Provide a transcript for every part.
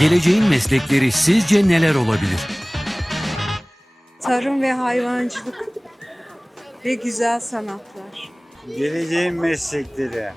Geleceğin meslekleri sizce neler olabilir? Tarım ve hayvancılık ve güzel sanatlar. Geleceğin meslekleri.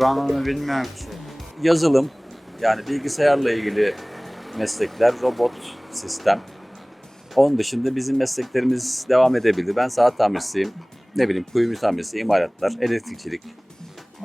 Ben onu bilmiyorum ki. yazılım yani bilgisayarla ilgili meslekler, robot sistem. Onun dışında bizim mesleklerimiz devam edebilir. Ben saat tamircisiyim. Ne bileyim kuyumcu tamircisi, imalatlar, elektrikçilik,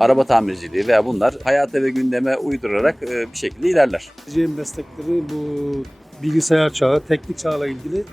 araba tamirciliği veya bunlar hayata ve gündeme uydurarak e, bir şekilde ilerler. Geleceğin meslekleri bu bilgisayar çağı, teknik çağla ilgili e,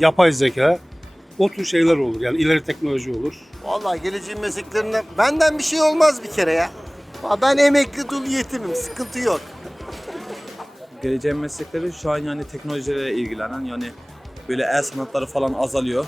yapay zeka, o tür şeyler olur. Yani ileri teknoloji olur. Vallahi geleceğin mesleklerine benden bir şey olmaz bir kere ya. Ben emekli dul yetimim, sıkıntı yok. geleceğin meslekleri şu an yani teknolojiyle ilgilenen yani böyle el sanatları falan azalıyor.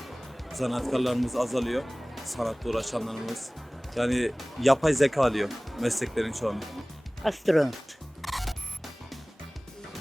Sanatkarlarımız azalıyor. Sanatla uğraşanlarımız. Yani yapay zeka alıyor mesleklerin çoğunu. Astronot.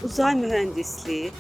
uzay mühendisliği,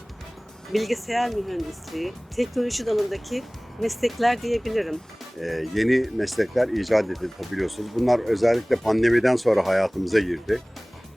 bilgisayar mühendisliği, teknoloji dalındaki meslekler diyebilirim. Ee, yeni meslekler icat edildi biliyorsunuz. Bunlar özellikle pandemiden sonra hayatımıza girdi.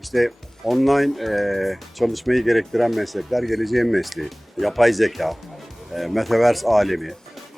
İşte online e, çalışmayı gerektiren meslekler geleceğin mesleği. Yapay zeka, e, metaverse alemi.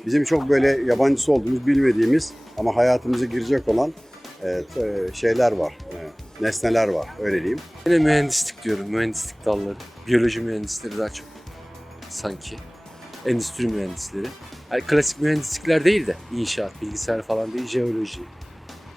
Bizim çok böyle yabancısı olduğumuz, bilmediğimiz ama hayatımıza girecek olan e, t- şeyler var, e, nesneler var öyle diyeyim. Yine mühendislik diyorum, mühendislik dalları. Biyoloji mühendisleri daha çok sanki. Endüstri mühendisleri. Yani klasik mühendislikler değil de inşaat, bilgisayar falan değil, jeoloji.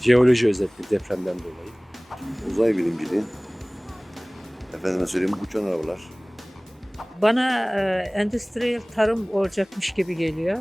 Jeoloji özellikle depremden dolayı. Uzay bilimciliği. Efendime söyleyeyim uçan arabalar. Bana e, endüstriyel tarım olacakmış gibi geliyor.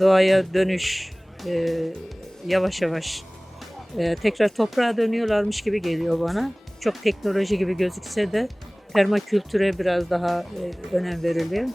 Doğaya dönüş e, yavaş yavaş e, tekrar toprağa dönüyorlarmış gibi geliyor bana. Çok teknoloji gibi gözükse de permakültüre biraz daha e, önem veriliyor.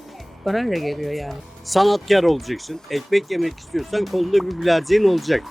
Bana öyle geliyor yani. Sanatkar olacaksın. Ekmek yemek istiyorsan kolunda bir bilerziğin olacak.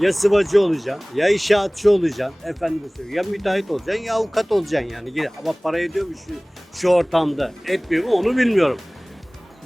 Ya sıvacı olacaksın, ya inşaatçı olacaksın, efendim söyleyeyim, ya müteahhit olacaksın, ya avukat olacaksın yani. Ama para ediyor mu şu, şu ortamda? Etmiyor mu onu bilmiyorum.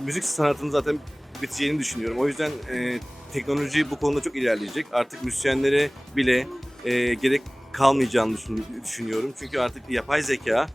Müzik sanatının zaten biteceğini düşünüyorum. O yüzden e, teknoloji bu konuda çok ilerleyecek. Artık müzisyenlere bile e, gerek kalmayacağını düşün- düşünüyorum. Çünkü artık yapay zeka,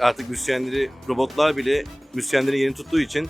artık müzisyenleri, robotlar bile müzisyenlerin yerini tuttuğu için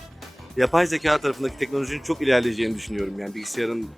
yapay zeka tarafındaki teknolojinin çok ilerleyeceğini düşünüyorum. Yani bilgisayarın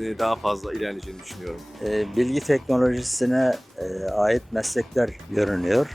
e, daha fazla ilerleyeceğini düşünüyorum. E, bilgi teknolojisine e, ait meslekler görünüyor.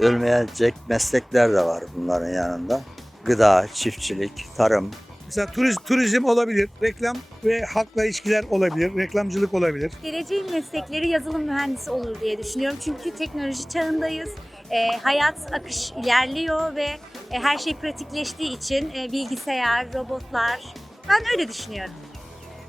Ölmeyecek meslekler de var bunların yanında. Gıda, çiftçilik, tarım, Mesela turizm, turizm olabilir, reklam ve halkla ilişkiler olabilir, reklamcılık olabilir. Geleceğin meslekleri yazılım mühendisi olur diye düşünüyorum. Çünkü teknoloji çağındayız. E, hayat akış ilerliyor ve e, her şey pratikleştiği için e, bilgisayar, robotlar ben öyle düşünüyorum.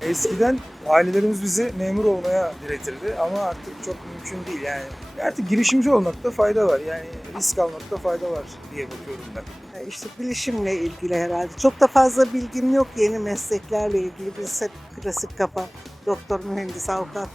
Eskiden ailelerimiz bizi memur olmaya diretirdi ama artık çok mümkün değil yani. Artık girişimci olmakta fayda var yani risk almakta fayda var diye bakıyorum ben. İşte bilişimle ilgili herhalde. Çok da fazla bilgim yok yeni mesleklerle ilgili. Biz hep klasik kafa, doktor, mühendis, avukat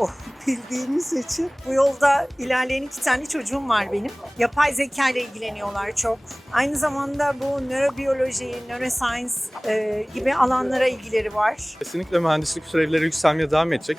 o bildiğimiz için. Bu yolda ilerleyen iki tane çocuğum var benim. Yapay zeka ile ilgileniyorlar çok. Aynı zamanda bu nörobiyoloji, neuroscience e, gibi alanlara ilgileri var. Kesinlikle mühendislik türevleri yükselmeye devam edecek.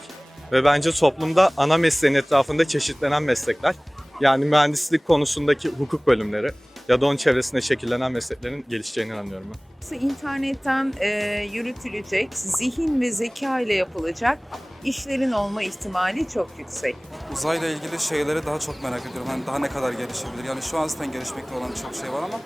Ve bence toplumda ana mesleğin etrafında çeşitlenen meslekler. Yani mühendislik konusundaki hukuk bölümleri ya da onun çevresinde şekillenen mesleklerin gelişeceğine inanıyorum ben. İnternetten e, yürütülecek, zihin ve zeka ile yapılacak işlerin olma ihtimali çok yüksek. Uzayla ilgili şeyleri daha çok merak ediyorum. Hani daha ne kadar gelişebilir? Yani şu an zaten gelişmekte olan çok şey var ama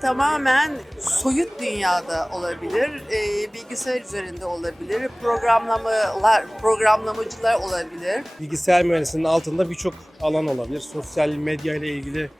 Tamamen soyut dünyada olabilir, e, bilgisayar üzerinde olabilir, programlamalar, programlamacılar olabilir. Bilgisayar mühendisliğinin altında birçok alan olabilir. Sosyal medya ile ilgili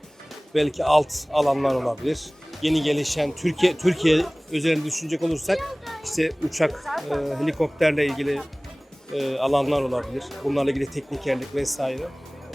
belki alt alanlar olabilir. Yeni gelişen Türkiye Türkiye üzerinde düşünecek olursak işte uçak, e, helikopterle ilgili e, alanlar olabilir. Bunlarla ilgili teknikerlik vesaire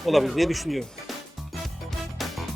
olabilir diye düşünüyorum.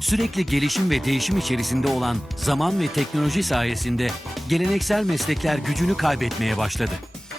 Sürekli gelişim ve değişim içerisinde olan zaman ve teknoloji sayesinde geleneksel meslekler gücünü kaybetmeye başladı.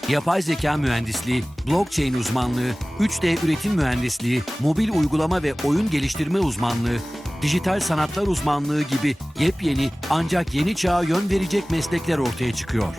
Yapay zeka mühendisliği, blockchain uzmanlığı, 3D üretim mühendisliği, mobil uygulama ve oyun geliştirme uzmanlığı, dijital sanatlar uzmanlığı gibi yepyeni ancak yeni çağa yön verecek meslekler ortaya çıkıyor.